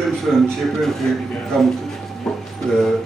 putem să începem, că cam, uh,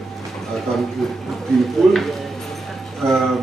cam timpul. Uh,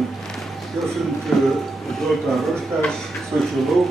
eu sunt uh, Zoltan Roștaș, sociolog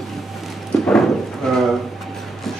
uh,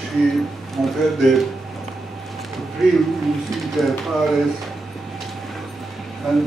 și un fel de prim inter pares în,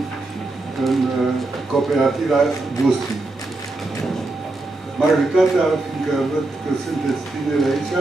în uh, cooperativa Gusti. Majoritatea, fiindcă văd că sunteți tineri aici,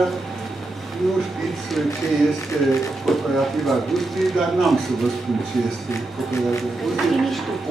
nu știți ce este cooperativa Gusti, dar n-am să vă spun ce este cooperativa Gusti.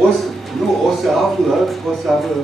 O să, nu, o să află, o să află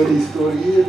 în istorie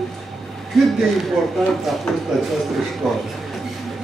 cât de important a fost această școală.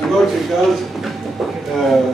În orice caz, uh,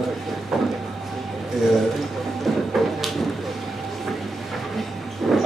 uh,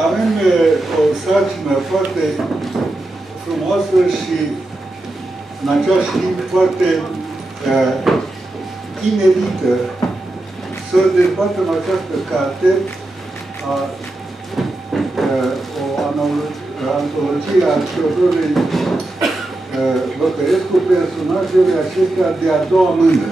avem uh, o sarcină foarte frumoasă și în același timp foarte uh, inedită să dezbatem această carte a uh, o antologie a Teodorei uh, Lăcărescu, personajele acestea de a doua mână.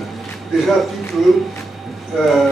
Deja titlul uh,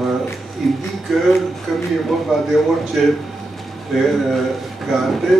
uh, indică că nu e vorba de orice uh, carte,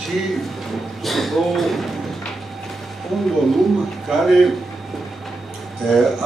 ci o, un volum care uh,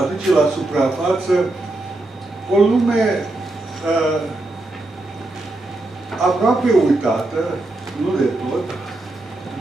aduce la suprafață o lume uh, aproape uitată, nu de tot,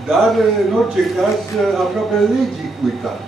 dar, în orice caz, aproape legic uitată.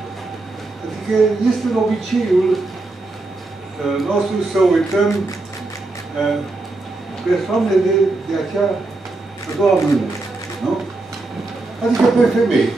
Adică este în obiceiul uh, nostru să uităm uh, persoanele de, de acea a doua mână, nu? Adică pe femei.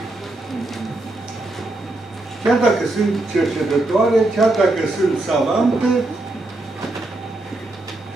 Chiar dacă sunt cercetătoare, chiar dacă sunt savante,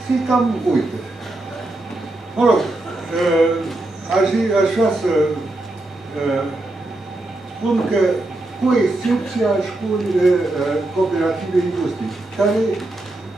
se cam uită. Mă rog, uh, aș, aș vrea să uh, spun că, cu excepția școlile uh, cooperative industrie, care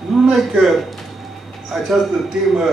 nu numai că această temă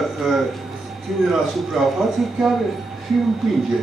ține la suprafață, chiar și împinge.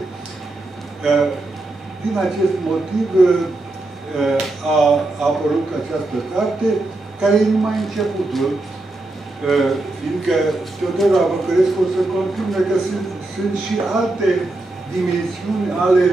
Din acest motiv a apărut această carte, care e numai începutul fiindcă Teodora Văcărescu o să continue că sunt, sunt și alte dimensiuni ale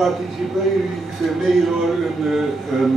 participării femeilor în, în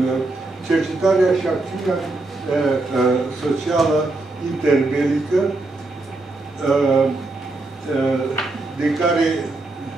cercetarea și acțiunea socială interbelică, de care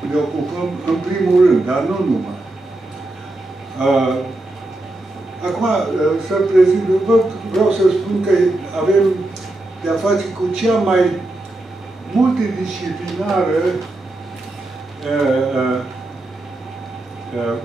ne ocupăm în primul rând, dar nu numai. Acum, să prezint, vreau să spun că avem de a face cu cea mai multidisciplinară uh, uh,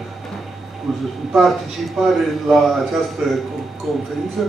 cum să spun, participare la această conferință,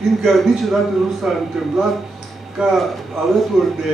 fiindcă niciodată nu s-a întâmplat ca alături de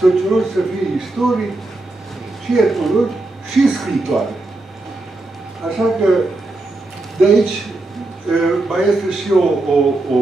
sociologi să fie istorici, și etnologi, și scritoare. Așa că de aici mai este și o, o, o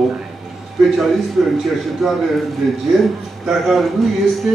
specialistă în cercetare de gen, dar care nu este,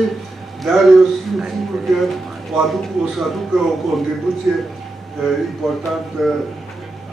dar eu sunt sigur că o, aduc, o să aducă o contribuție uh, importantă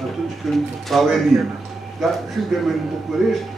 atunci când va veni. Dar suntem în București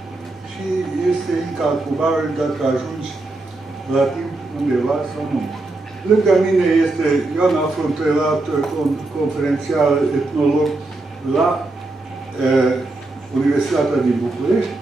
și este incalculabil dacă ajungi la timp undeva sau nu. Lângă mine este Ioana Frontelat, conferențial etnolog la uh, Universitatea din București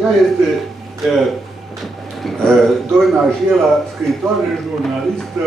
ea este uh, uh, Doina Angela, scritoare, jurnalistă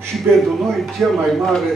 și pentru noi cel mai mare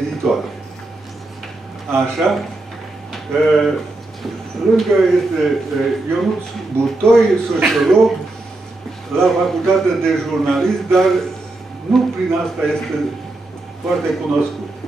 editor. Așa. Uh, lângă este uh, Ionuț Butoi, sociolog, la facultatea de jurnalist, dar nu prin asta este foarte cunoscut.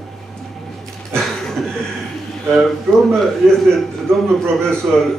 Pe urmă este domnul profesor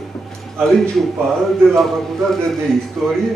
Alin Ciupar, de la Facultatea de Istorie,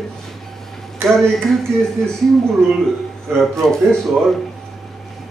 care cred că este singurul uh, profesor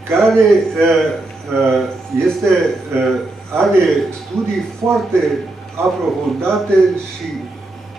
care uh, uh, este, uh, are studii foarte aprofundate și,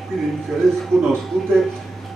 bineînțeles, cunoscute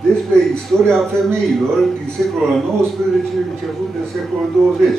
despre istoria femeilor din secolul XIX început de secolul XX.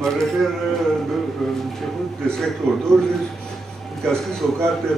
Mă refer uh, început de secolul XX că a scris o carte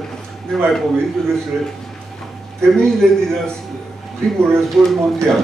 nemaipomenită despre femeile din primul război mondial.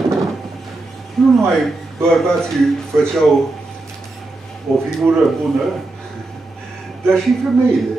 Nu numai bărbații făceau o figură bună, dar și femeile.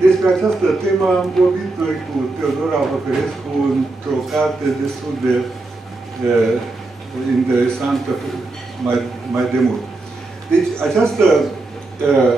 Despre această temă am vorbit noi cu Teodora Văcărescu într-o carte destul de uh, interesantă mai, mai de mult. Deci, această uh,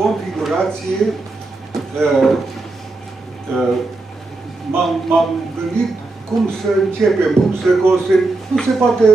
configurație uh, uh, m-am gândit cum să începem, cum să construim. Nu se poate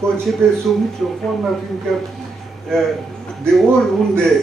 concepe sub nicio formă, fiindcă uh, de oriunde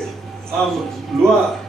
am luat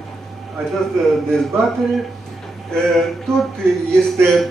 această dezbatere, tot este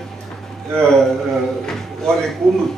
oarecum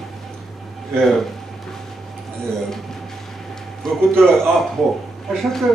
făcută ad hoc. Așa că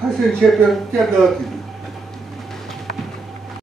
hai să începem chiar de la tine.